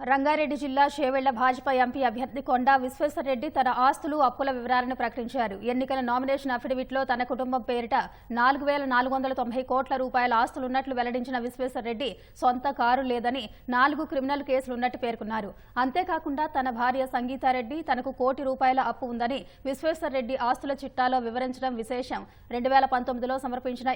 రంగారెడ్డి జిల్లా షేవెళ్ళ భాజపా ఎంపీ అభ్యర్థి కొండా విశ్వేశ్వరరెడ్డి తన ఆస్తులు అప్పుల వివరాలను ప్రకటించారు. ఎన్నికల నామినేషన్ అఫిడవిట్లో తన కుటుంబం పేరిట నాలుగు వేల నాలుగు వందల తొంభై కోట్ల రూపాయల ఆస్తులున్నట్లు వెల్లడించిన విశ్వేశ్వరరెడ్డి సొంత కారు లేదని నాలుగు క్రిమినల్ కేసులున్నట్టు పేర్కొన్నారు. అంతేకాకుండా తన భార్య సంగీతారెడ్డి తనకు కోటి రూపాయల అప్పు ఉందని విశ్వేశ్వరరెడ్డి ఆస్తుల చిట్టాలో వివరించడం విశేషం. రెండు వేల పంతొమ్మిదిలో సమర్పించిన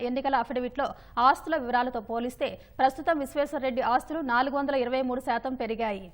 ఎన్నికల అఫిడవిట్లో ఆస్తుల వివరాలతో పోలిస్తే ప్రస్తుతం విశ్వేశ్వరరెడ్డి ఆస్తులు నాలుగు వందల ఇరవై మూడు శాతం పెరిగాయి. aí.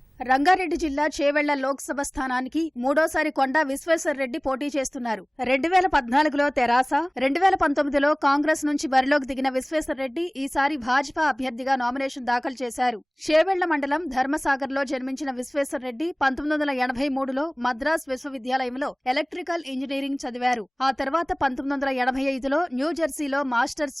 రంగారెడ్డి జిల్లా చేవెళ్ళ లోక్సభ స్థానానికి మూడోసారి కొండా విశ్వేశ్వరరెడ్డి పోటీ చేస్తున్నారు. రెండు వేల పద్నాలుగులో తెరాస రెండు వేల పంతొమ్మిదిలో కాంగ్రెస్ నుంచి బరిలోకి దిగిన విశ్వేశ్వరరెడ్డి ఈసారి భాజపా అభ్యర్థిగా నామినేషన్ దాఖలు చేశారు. చేవెళ్ళ మండలం ధర్మసాగర్లో జన్మించిన విశ్వేశ్వరరెడ్డి పంతొమ్మిది వందల ఎనభై మూడులో మద్రాస్ విశ్వవిద్యాలయంలో ఎలక్ట్రికల్ ఇంజనీరింగ్ చదివారు. ఆ తర్వాత పంతొమ్మిది వందల ఎనభై ఐదులో న్యూజెర్సీలో మాస్టర్స్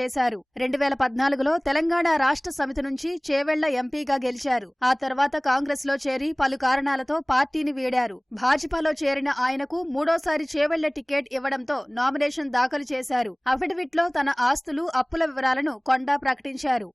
చేశారు. రెండు వేల పద్నాలుగులో తెలంగాణ రాష్ట్ర సమితి నుంచి చేవెళ్ళ ఎంపీగా గెలిచారు. ఆ తర్వాత కాంగ్రెస్లో చేరి పలు కారణాలతో పార్టీని వీడారు. భాజపాలో చేరిన ఆయనకు మూడోసారి చేవెళ్ళ టికెట్ ఇవ్వడంతో నామినేషన్ దాఖలు చేశారు. అఫిడవిట్లో తన ఆస్తులు అప్పుల వివరాలను కొండా ప్రకటించారు.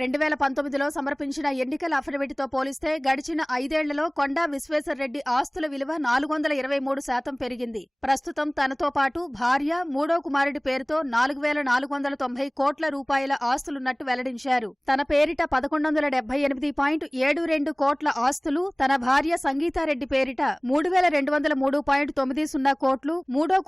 రెండు వేల పంతొమ్మిదిలో సమర్పించిన ఎన్నికల అఫిడవిట్తో పోలిస్తే గడిచిన ఐదేళ్ళలో కొండా విశ్వేశ్వరరెడ్డి ఆస్తుల విలువ నాలుగు వందల ఇరవై మూడు శాతం పెరిగింది. ప్రస్తుతం తనతో పాటు భార్య మూడో కుమారుడి పేరుతో నాలుగు వేల నాలుగు వందల తొంభై కోట్ల రూపాయల ఆస్తులున్నట్టు వెల్లడించారు. తన పేరిట పదకొండు వందల డెబ్బై ఎనిమిది పాయింట్ ఏడు రెండు కోట్ల ఆస్తులు తన భార్య సంగీతారెడ్డి పేరిట మూడు వేల రెండు వందల మూడు పాయింట్ తొమ్మిది సున్నా కోట్లు మూడో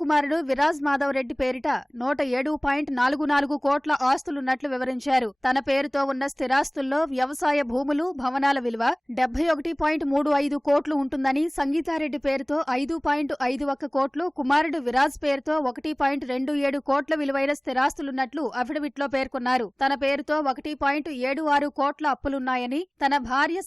కుమారుడు విరాజ్ మాధవ్ రెడ్డి పేరిట నూట ఏడు పాయింట్ నాలుగు నాలుగు కోట్ల ఆస్తులున్నట్లు వివరించారు. తన పేరుతో ఉన్న స్థిరాస్తుల్లో వ్యవసాయ భూములు భవనాల విలువ డెబ్బై ఒకటి పాయింట్ మూడు ఐదు కోట్లు ఉంటుందని సంగీతారెడ్డి పేరుతో ఐదు పాయింట్ ఐదు ఒక్క కోట్లు కుమారుడు విరాజ్ పేరుతో ఒకటి పాయింట్ రెండు ఏడు కోట్ల విలువైన స్థిరాస్తులున్నట్లు అఫిడవిట్లో పేర్కొన్నారు. తన పేరుతో ఒకటి పాయింట్ ఏడు ఆరు కోట్ల అప్పులున్నాయని తన భార్య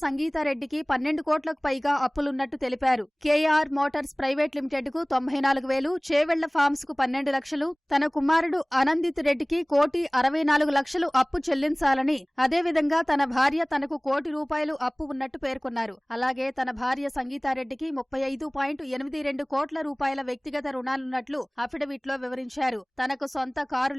సంగీతారెడ్డికి పన్నెండు కోట్లకు పైగా అప్పులున్నట్టు తెలిపారు. కేఆర్ మోటార్స్ ప్రైవేట్ లిమిటెడ్కు తొంభై నాలుగు వేలు చేవెళ్ళ ఫార్మ్స్కు పన్నెండు లక్షలు తన కుమారుడు అనందిత్ రెడ్డికి కోటి అరవై నాలుగు లక్షలు అప్పు చెల్లించాలని అదేవిధంగా తన భార్య తనకు కోటి రూపాయలు అప్పు ఉన్నట్టు పేర్కొన్నారు. అలాగే తన భార్య సంగీతారెడ్డికి ముప్పై ఐదు పాయింట్ ఎనిమిది రెండు కోట్ల రూపాయల వ్యక్తిగత రుణాలున్నట్లు అఫిడవిట్లో వివరించారు. తనకు సొంత కారు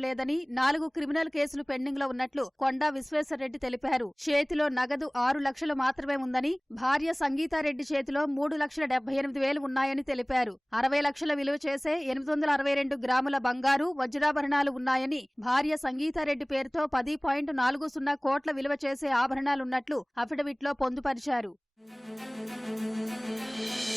లేదని నాలుగు క్రిమినల్ కేసులు పెండింగ్లో ఉన్నట్లు కొండా విశ్వేశ్వరరెడ్డి తెలిపారు. చేతిలో నగదు ఆరు లక్షలు మాత్రమే ఉందని భార్య సంగీతారెడ్డి చేతిలో మూడు లక్షల డెబ్బై ఎనిమిది వేలు ఉన్నాయని తెలిపారు. అరవై లక్షల విలువ చేసే ఎనిమిది వందల అరవై రెండు గ్రాముల బంగారు వజ్రాభరణాలు ఉన్నాయని భార్య సంగీతారెడ్డి పేరుతో పది పాయింట్ నాలుగు సున్నా కోట్ల విలువ చేసే ఆభరణాలున్నట్లు అఫిడవిట్లో పొందుపరిచారు.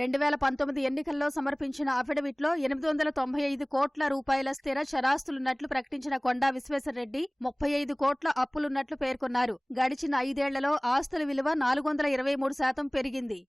రెండు వేల పంతొమ్మిది ఎన్నికల్లో సమర్పించిన అఫిడవిట్లో ఎనిమిది వందల తొంభై ఐదు కోట్ల రూపాయల స్థిర చరాస్తులున్నట్లు ప్రకటించిన కొండా విశ్వేశ్వరరెడ్డి ముప్పై ఐదు కోట్ల అప్పులున్నట్లు పేర్కొన్నారు. గడిచిన ఐదేళ్ళలో ఆస్తుల విలువ నాలుగు వందల ఇరవై మూడు శాతం పెరిగింది.